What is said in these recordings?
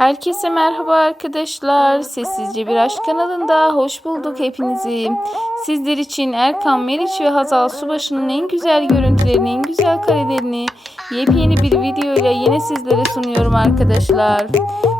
Herkese merhaba arkadaşlar. Sessizce Bir Aşk kanalında hoş bulduk hepinizi. Sizler için Erkan Meriç ve Hazal Subaşı'nın en güzel görüntülerini, en güzel karelerini yepyeni bir video ile yine sizlere sunuyorum arkadaşlar.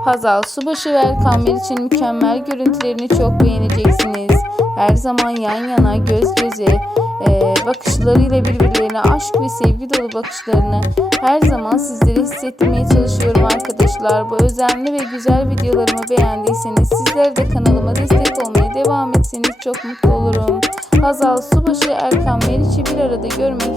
Hazal Subaşı ve Erkan Meriç'in mükemmel görüntülerini çok beğeneceksiniz. Her zaman yan yana, göz göze, e, bakışlarıyla birbirlerine aşk ve sevgi dolu bakışlarını her zaman sizlere hissettirmeye çalışıyorum arkadaşlar. Bu özenli ve güzel videolarımı beğendiyseniz sizler de kanalıma destek olmaya devam etseniz çok mutlu olurum. Hazal Subaşı Erkan Meriç'i bir arada görmek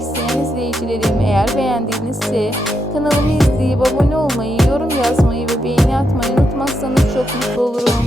isteyen izleyicilerim eğer beğendiğinizse kanalımı izleyip abone olmayı, yorum yazmayı ve beğeni atmayı unutmazsanız çok mutlu olurum.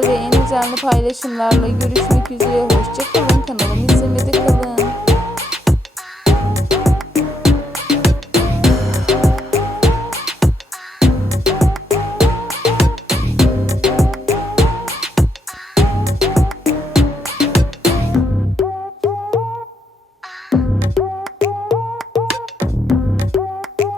Güzel en özenli paylaşımlarla görüşmek üzere. Hoşçakalın. Kanalımı izlemede.